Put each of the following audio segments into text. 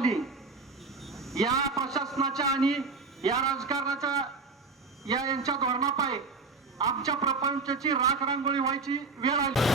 आली या प्रशासनाच्या आणि या राजकारणाच्या या यांच्या धोरणापाय आमच्या प्रपंचाची राख रांगोळी व्हायची वेळ आली.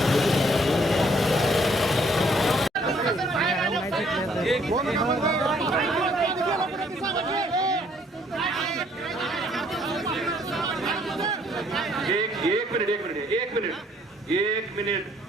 एक एक मिनिट एक मिनिट एक मिनिट एक मिनिट.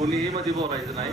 कुणीही मध्ये बोलायचं नाही.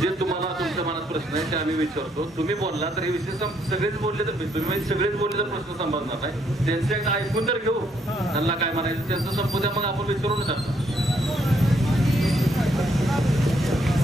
जे तुम्हाला तुमच्या मनात प्रश्न आहे ते आम्ही विचारतो. तुम्ही बोलला तर हे विषय सगळेच बोलले तर तुम्ही सगळेच बोलले तर प्रश्न संभाळणार नाही. त्यांचं ऐकून तर घेऊ. त्यांना काय म्हणायचं त्यांचं संपू द्या मग आपण विचारून त्यांना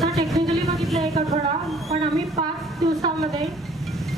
सर टेक्निकली बघितलं एक आठवडा पण आम्ही पाच दिवसामध्ये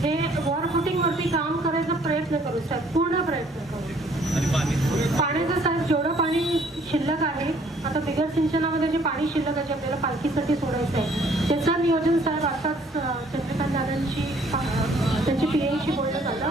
हे वॉर फुटिंगवरती काम करायचा प्रयत्न करू सर. पूर्ण प्रयत्न करू. पाण्याचं साहेब जेवढं पाणी शिल्लक आहे आता बिगर सिंचनामध्ये जे पाणी शिल्लक आहे जे आपल्याला पालखीसाठी सोडायचं आहे त्याचं नियोजन साहेब आताच चंद्रकांत दादांशी त्यांच्या त्यांची पी एशी झालं.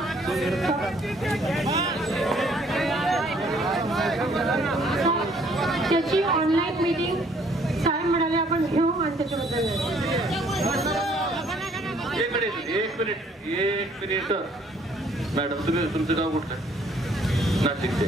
त्याची ऑनलाईन मीटिंग साहेब म्हणाले आपण घेऊ आणि त्याच्याबद्दल एक मिनिट एक मिनिट एक मिनिट. मॅडम तुम्ही तुमचं गाव कुठलं? नाशिकचे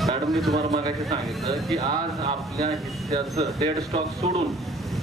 मॅडम मी तुम्हाला मागायचं सांगितलं की आज आपल्या हिस्स्याचं डेड स्टॉक सोडून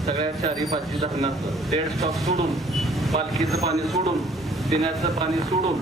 सगळ्या चारी पाचवी धरणाचं डेड स्टॉक सोडून पालखीचं पाणी सोडून पिण्याचं पाणी सोडून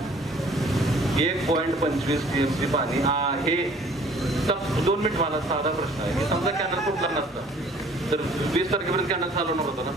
एक पॉईंट पंचवीस टी एम सी पाणी आहे दोन मिनिट मला साधा प्रश्न आहे. मी समजा कॅनल कुठला नसतं. तर वीस तारखेपर्यंत कॅनल चालवणार होतं ना?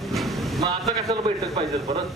मग आता कशाला बैठक पाहिजे परत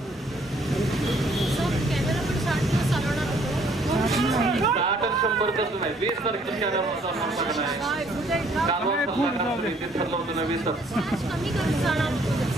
साठ आणि शंभर तसं नाही वीस तारखेच्या कॅनल चालणार नाही कालवा सल्लागार तुम्ही ते ठरलं होतं ना वीस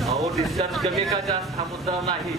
अहो डिस्चार्ज कमी का जास्त हा मुद्दा नाही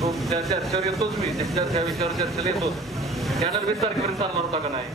तो त्या चर्चेवर येतोच मी डिस्चार्ज त्या विषयावर चर्चेला येतोच कॅनल वीस तारखेपर्यंत. चालणार होता का नाही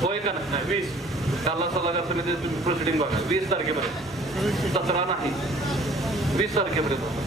होय का नाही वीस कालवा सल्लागार समिती तुम्ही प्रोसिडिंग बघा वीस तारखेपर्यंत सतरा नाही वीस तारखेपर्यंत होता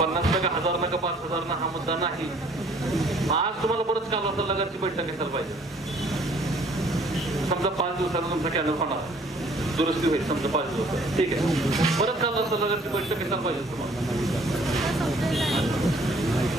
पन्नास टक्का हजार नका पाच हजार ना हा मुद्दा नाही. आज तुम्हाला बरंच काम असं लगाची बैठक असायला पाहिजे. समजा पाच दिवसाला तुमचा कॅनल होणार. दुरुस्ती होईल समजा पाहिजे होतं. ठीक आहे. परत कालवा सल्लागारची बैठक घेतला पाहिजे तुम्हाला.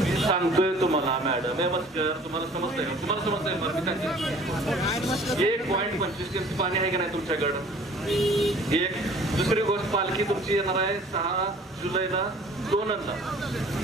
मी सांगतोय तुम्हाला मॅडम. हे नमस्कार तुम्हाला समजतंय का? तुम्हाला समजतंय बरं? मी काय सांगते? एक पॉईंट पंचवीस टीएमसी पाणी आहे का नाही तुमच्याकडं? एक. दुसरी गोष्ट पालखी तुमची येणार आहे सहा जुलैला दोनला.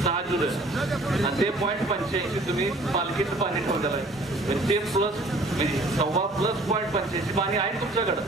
सहा जुलै. आणि ते पॉईंट पंच्याऐंशी तुम्ही पालखीचं पाणी ठेवलेलं आहे. म्हणजे ते प्लस म्हणजे सव्वा प्लस पॉईंट पंच्याऐंशी पाणी आहे तुमच्याकडं.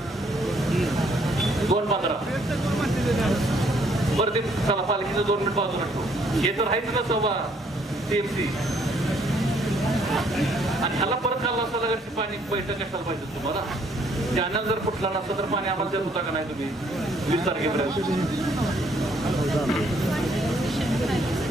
दोन पंधरा. बरं ते चला पालखीचं दोन मिनिट बाजूला ठेवू. हे तर आहेच ना सव्वा टीएमसी आणि ह्याला परत काल असता पाणी बैठक कशाला पाहिजे तुम्हाला? चॅनल जर फुटला नसता तर पाणी आम्हाला देत होता का नाही तुम्ही? वीस तारखेपर्यंत.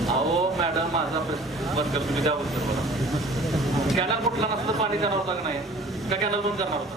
अहो मॅडम माझा प्रश्न तुम्ही द्या उत्तर मला कॅनल फुटला नसता पाणी देणार होता का नाही? का कॅनल बंद करणार होता?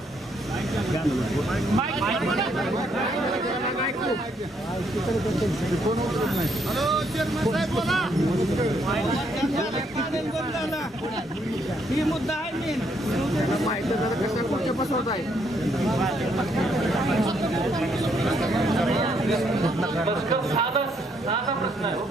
ही मुद्दा आहे मेन माहिती का साधा साधा प्रश्न आहे हो.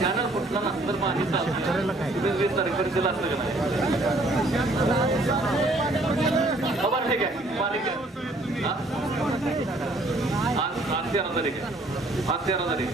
चॅनल फुटला तर पाणी चालतं तुम्ही वीस असतं का नाही आहे पाणी आज आज तेरा तारीख आहे आज तेरा तारीख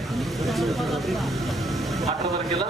अठरा तारखेला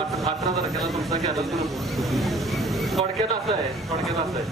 अठरा तारखेला तुमचा कॅनल थोडक्यात असं आहे थोडक्यात असं आहे.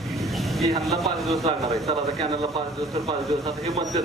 की ह्यांना पाच दिवस लागणार आहे. चला आता कॅनलला पाच दिवस तर पाच दिवस. आता हे म्हणतात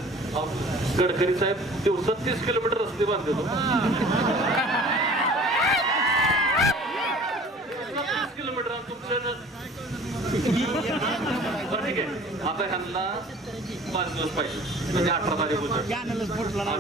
गडकरी साहेब दिवसात तीस किलोमीटर रस्ते बांधतो तो तीस किलोमीटर आणि तुमचं बरं ठीक आहे. आता ह्यांना पाच दिवस पाहिजे. म्हणजे अठरा तारीख होतं. ना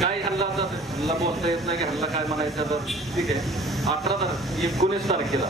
काय ह्यांना आता ह्यांना बोलता येत नाही की ह्यांना काय म्हणायचं आता? ठीक आहे. अठरा तारीख एकोणीस तारखेला.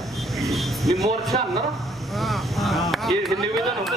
मी मोर्चा आणणार हं? निवेदन होतं.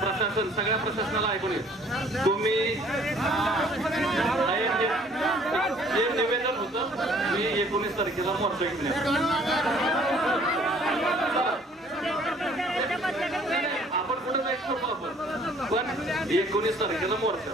प्रशासन सगळ्या प्रशासनाला ऐकून घे. तुम्ही एकोणीस तारखेला मोर्चा आपण कुठं जायच नको आपण. पण एकोणीस तारखेला मोर्चा.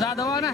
जाधवा ना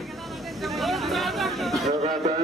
आता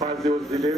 पाच दिवस दिले.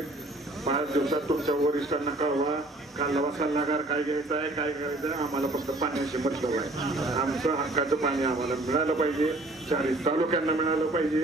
पाच दिवसात तुमच्या वरिष्ठांना कळवा. कालवा सल्लागार काय घ्यायचं आहे काय करायचं आहे आम्हाला फक्त पाण्याशी मतलब आहे. आमचं हक्काचं पाणी आम्हाला मिळालं पाहिजे चारही तालुक्यांना मिळालं पाहिजे.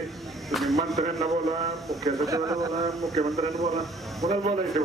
तुम्ही मंत्र्यांना बोला मुख्य सचिवांना बोला मुख्यमंत्र्यांना बोला कुणाला बोलायचं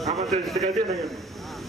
आम्हाला त्याच्याशी काय देणं नाही.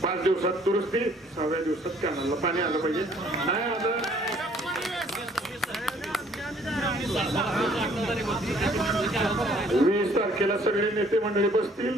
पाच दिवसात दुरुस्ती सहाव्या दिवसात कॅनलला पाणी आलं पाहिजे. नाही आलं वीस तारखेला सगळे नेते मंडळी बसतील.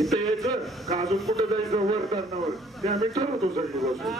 इथे यायचं का अजून कुठं जायचं? वर धरणावर. ते आम्ही ठरवतो सगळी बसून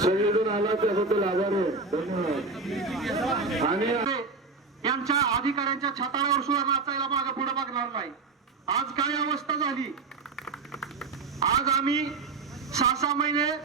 सगळेजण आला त्याबद्दल आभार आहे. धन्यवाद. आणि यांच्या अधिकाऱ्यांच्या छताळावर सुद्धा नाचायला मागे पुढे बघणार नाही. आज काय अवस्था झाली? आज आम्ही सहा सहा महिने